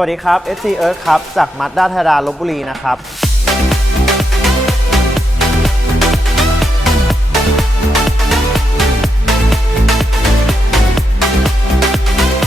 วัสดีครับ SC Earth ครับ จากมัดด้าธาราลบบุรีนะครับ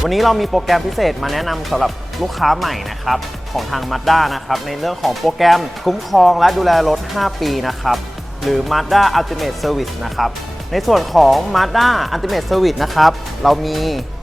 วันนี้เรามีโปรแกรมพิเศษมาแนะนำสำหรับลูกค้าใหม่นะครับ ของทาง Mazda นะครับ ในเรื่องของโปรแกรมคุ้มครองและดูแลรถ 5 ปีนะครับ หรือ Mazda Ultimate Service นะครับ ในส่วนของ Mazda Ultimate Service นะครับ เรามี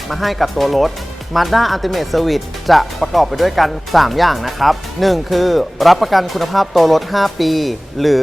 มาให้กับตัวรถ Mazda Ultimate Service จะประกอบไปด้วยกัน 3 อย่างนะครับ 1 คือรับประกันคุณภาพตัวรถ 5 ปี หรือ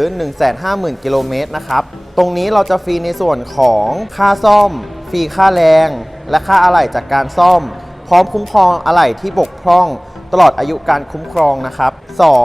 150,000 กิโลเมตรนะครับ ตรงนี้เราจะฟรีในส่วนของค่าซ่อม ฟรีค่าแรง และค่าอะไหล่จากการซ่อม พร้อมคุ้มครองอะไหล่ที่บกพร่อง ตลอดอายุการคุ้มครองนะครับ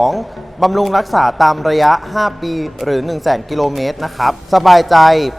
2. บำรุงรักษาตามระยะ 5 ปีหรือ1 0 0 0 0 0กิโลเมตรนะครับ สบายใจ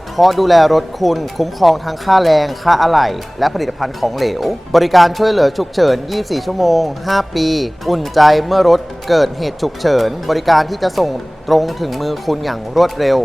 เพราะดูแลรถคุณ คุ้มครองทั้งค่าแรง ค่าอะไหล่ และผลิตภัณฑ์ของเหลว บริการช่วยเหลือฉุกเฉิน 24 ชั่วโมง 5 ปี อุ่นใจเมื่อรถเกิดเหตุฉุกเฉิน บริการที่จะส่งตรงถึงมือคุณอย่างรวดเร็ว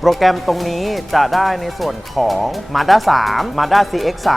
โปรแกรมตรงนี้จะได้ในส่วนของ Mazda 3 Mazda CX3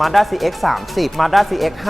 Mazda CX30 Mazda CX5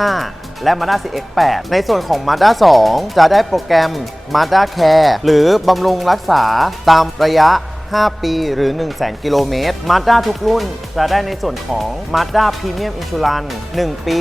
และ Mazda CX8 ในส่วนของ Mazda 2 จะได้โปรแกรม Mazda Care หรือบำรุงรักษาตามระยะ 5 ปีหรือ 1 0 0 0 0 0กิโลเมตร Mazda ทุกรุ่นจะได้ในส่วนของ Mazda Premium Insurance 1 ปี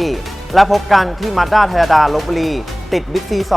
และพบกันที่ Mazda ไทยดาลบบุรี ติด Big C2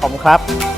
ขอบคุณครับ